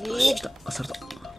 来たあされた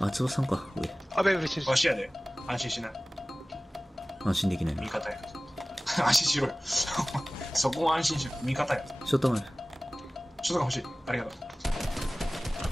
あつばさんか上あべ、嬉しい。わしやで。安心しない。安心できないな味方や。安心しろよ。そこも安心しろ。味方や。ショットガンちょっとが欲しい。ありがとう。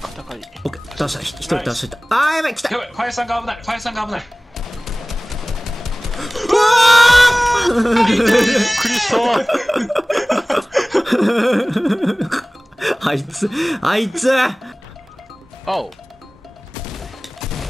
肩かい。オッケー倒したひ一人倒したあーやばい来たやばい、ファイヤーさんが危ない。ファイヤーさんが危ない。びっくりしたあいつあいつや青。ばっ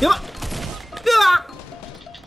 うわ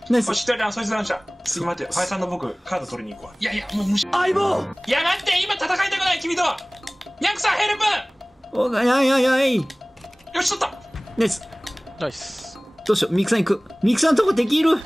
ナイスよし、一人だ、そいつなんじゃ。次待って、ファイヤーさんの僕、カード取りに行くわ。いやいや、もう無視。相棒いや、待って、今戦いたくない、君とは。ヤンクさん、ヘルプおがやいやいやいよし、取ったナイスナイス。どうしようミクさん行くミクさんのとこできるオッ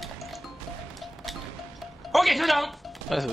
ケー、一人だナイス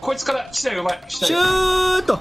こいつから死体がうまい。死シュート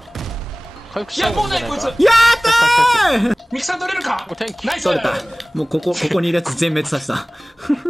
回復しいや、たもうない、こいつ。やったー！ミキさん取れるか？もう天気ナイス。取れた。もうここ ここにいるやつ全滅させた。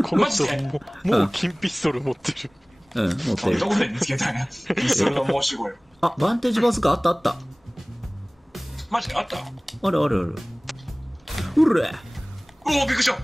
この人マジで？もうもう金ピストル持ってる。うん持ってる。どこで見つけたんや？ピストルの申し子よ。あバンテージバズカあったあった。マジであった？あるあるある。うれ。おお、びっくりした。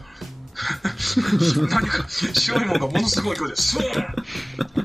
何か白いものがものすごい勢いでスー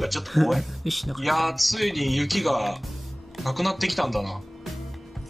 がちょっと怖い。いやー、ついに雪がなくなってきたんだな。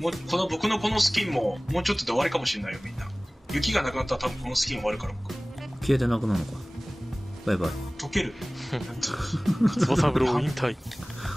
もう、この僕のこのスキンも、もうちょっとで終わりかもしれないよ、みんな。雪がなくなったら多分このスキン終わるから、僕。消えてなくなるのかバイバイ溶ける。翼ブロー引退。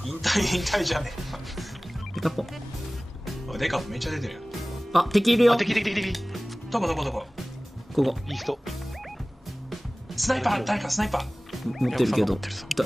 引退、引退じゃねペタポえ。デカめっちゃ出てるよ。あ敵いるよあ、敵敵敵敵。どこどこどこ？ここいい人。スナイパー、誰かスナイパー。持ってるけど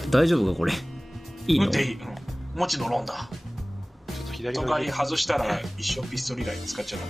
大丈夫かこれ？いいの？撃っていい。うん。持ちのロンだ。ちょっと左のとかに外したら一生ピストル以外使っちゃダ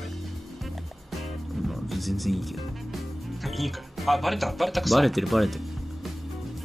まあ全然いいけどメ。いいか。あ、バレた、バレたくさ。バレてるバレてる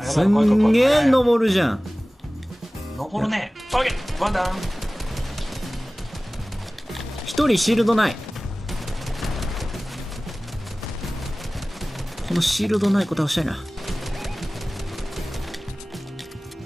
すんげえ登るじゃん登るね。オッケー、ワンダウン。一人シールドないこのシールドない子倒したいな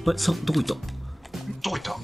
えさどこ行った？どどこ行った？とこ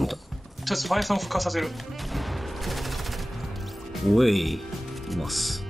行った。りあえずファイヤーさんを復活させる。おいいます。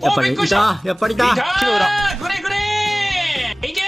やっぱりいた。た。やっぱりいいたた木の裏ーグレーグレー。いけ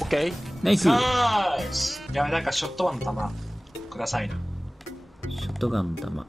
オッケー。ナイス。ナイス。いや、なんかショットワンの弾くださいな。ョットガンの弾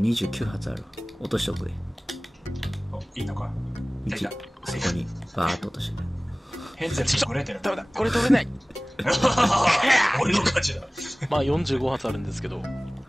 29発あるわ落としとくでおいいのか。1いたそこにバーッと落としてヘンゼルにグレーテル。ダメだ。これ取れない。俺の勝ちだ。まあ45発あるんですけど。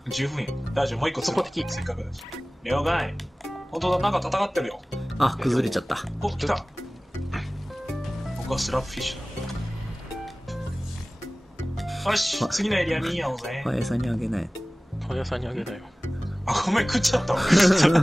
十分よ。大丈夫、もう一個そこ敵せっかくだし。了解。本当だ、なんか戦ってるよ。あ崩れちゃったお、来た。僕はスラップフィッシュだ。よしあ、次のエリア見ようぜ。ファイヤーさんにあげないパン屋さんにあげなよ。あ、ごめん、食っちゃったわ。ファ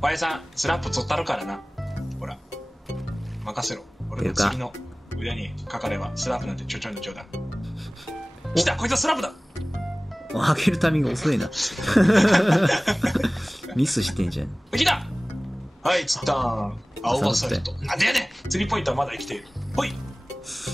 イヤーさん、スラップ取ったるからな。ほら。任せろ。俺の次の腕にかかれば、スラップなんてちょちょいのちょいだ。来たこいつはスラップだあげるタイミング遅いな ミスしてんじゃん来たはい、釣った青バサルト。なんでやねん釣りポイントはまだ生きている。ほい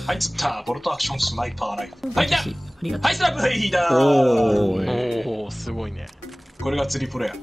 はい、釣ったボルトアクションスナイパーライフル。はい、来たありがとはい、スラップヘイダーおーおおすごいね。これが釣りプロや。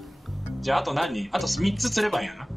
じゃあ、あと何？人あと3つ釣ればいいんやな。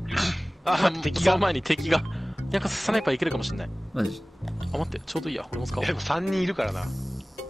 あ、敵が前に敵が。なんかスナイパーいけるかもしんない。うマジあ、待って、ちょうどいいや。俺も使おうで。も3人いるからな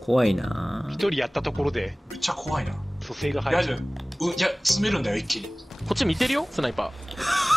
怖いな1人やったところでめっちゃ怖いな。蘇生が大丈入る夫。う、いや、詰めるんだよ、一気に。こっち見てるよ、スナイパ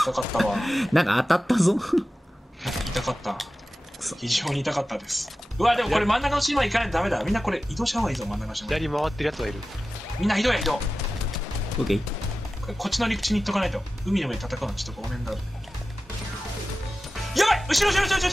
痛かったわ。なんか当たったぞ痛かった。非常に痛かったです。うわ、でもこれ真ん中の島行かないとダメだ。みんなこれ移動した方がいいぞ、真ん中の島。左回ってるやつはいるみんな移動や移動。オッケーこれこっちの陸地に行っとかないと。海の上で戦うのちょっとごめんだ。やばい後ろ後ろ後ろ後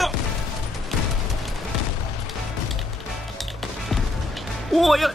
ろおおや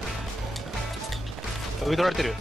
上取られてる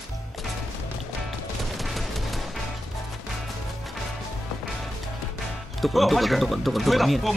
どこどこどこどこどこ見えない。ど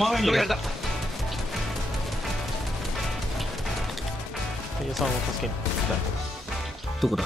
こだ？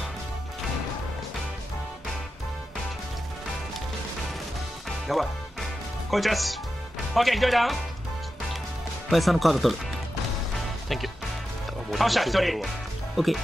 やばい。こいつです。オッケー一人ダウン林さんのカード取る。Thank you 倒した一人。オッケー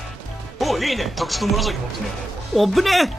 おいいね。タクスと紫持ってね。おぶね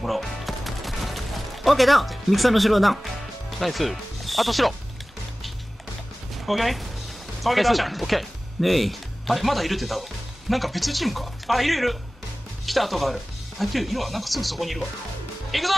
もらおう。えオッケーダウン。ミキさんの後ろダウンナイス。あと白。オッケーオッケナイス。ー倒したオッケーねえ。あれまだいるって多分なんか別チームか？あいるいる。来た跡がある。あいる。いるわ。なんかすぐそこにいるわ。行くぞ！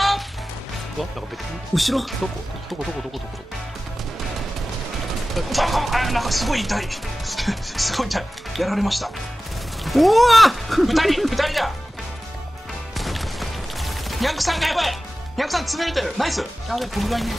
うわなんか別に。後ろ？どこ？どこ？どこ？どこ？どこ？ああなんかすごい痛い。すごい痛い。やられました。おお二人二人だニャンクさんがやばいニャンクさん詰めれてるナイス。やべえこのぐらいにいる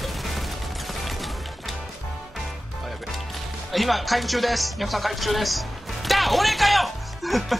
あやべ。あ今回復中です。ニャンクさん回復中です。だ俺かよ。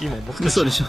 今持って嘘でしょ。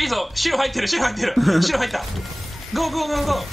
いいぞ。白入ってる白入ってる。白入った。ゴーゴーゴーゴど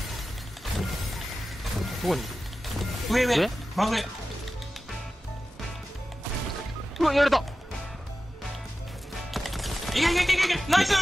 こに？ー上上。え？真上うわやられた。いけいけいけいけナイス。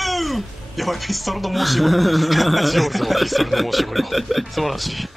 やばいピストルの申し子。ピストルの申し子よ。素晴らしい。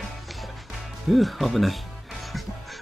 うー危ない。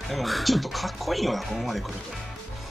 でもちょっとかっこいいよなここまで来る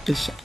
と。よっしゃ。よ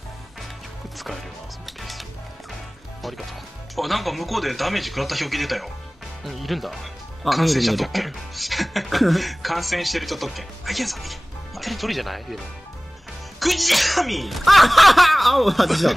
く使えるよなそのピス。トルありがと。あなんか向こうでダメージ食らった表記出たよ。ううんいるんだ。あ感染者特る権感染してる人特権あいけんさんいけあれ一人じゃない？でもクジラミああ青外した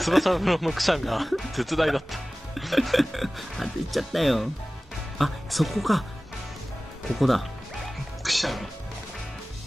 翼風のくしゃみは絶大だった。外っちゃったよ。あそこか。ここだ。くしゃみ。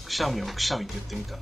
くしゃみをくしゃみって言ってみた。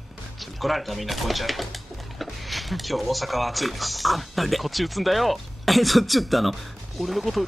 来られたみんなこんにちは今日大阪は暑いです。あっで。こっち撃つんだよ。え そっち撃ったの？俺のこと。ち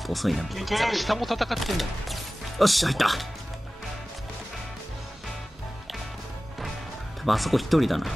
ょっと遅いな。下も戦ってんだよ。よし入ったあそこ一人だな。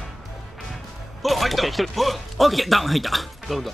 お入った。オッケー一人。オッケーダウン入った。ダウンだ。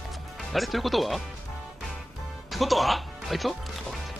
あれ？ということは？てことは？あいつは？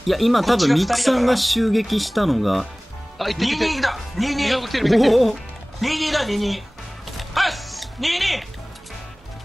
いや今多分ミクさんが襲撃したのが。あいってきて。22だ。22見が来てる見が来てるおお22だ22はい22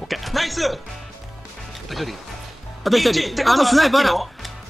オッケー。ナイス。あと一人あと一。21ってことは人あのスナイパーだ。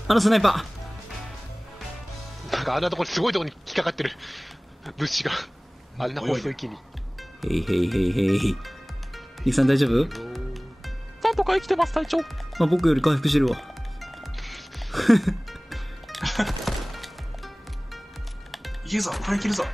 あのスナイパなんかあんなところすごいところに引っかかってる。物資があんな細い木に。ーへいへいへいへい。ミクさん大丈夫？なんとか生きてます隊長。まあ僕より回復してるわ。いけるぞこれいけるぞ。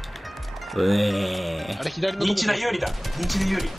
うえあれ左のとこ。認知だ有利だ。認知で有利。ケ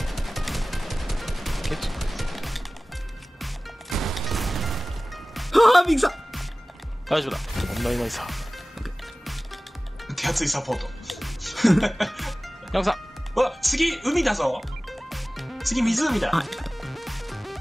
チーはあミクさん大丈夫だ。こんな今井さ手厚いサポートヤンさん。うわ次海だぞ。次湖だ。あ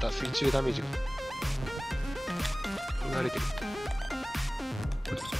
だ水中ダメージが。離れてる。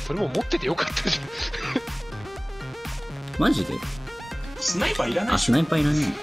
それも持っててよかったじゃん。マジで？スナイパーいらない。あスナイパーいらね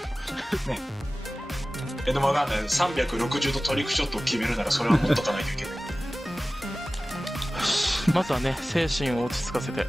え。でもわかんない。360度トリックショットを決めるならそれは持っとかないといけない。まずはね精神を落ち着かせて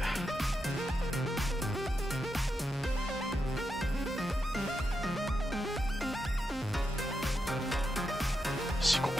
思考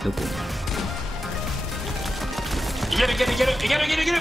えどこ？いけるいけるいけるいけるいけるいける。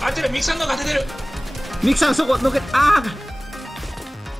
当てるミキさんの方が当ててる。ミクさんそこのけあー。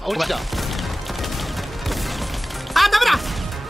あ落ちた。あダメだ。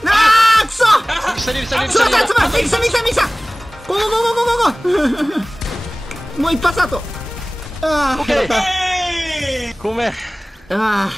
あーくそ。あ下にいる下にいる。そう下にいるだつまりミクさんミクさんミクさんゴーゴーゴーゴーゴーゴーもう一発あとああよかっえごめんたああよ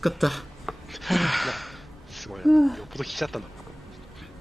かったすごいな。よっぽど引きちゃったんだ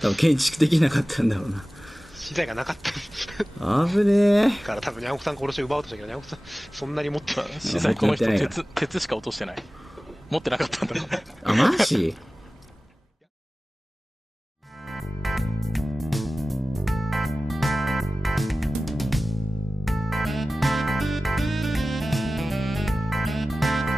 多分建築できなかったんだろうな。資材がなかった危ねえ。から多分ニャンコさん殺して奪おうとしたけどニャンコさんそんなに持ってない。実際この人鉄鉄しか落としてない。持ってなかったんだろう。あマジ？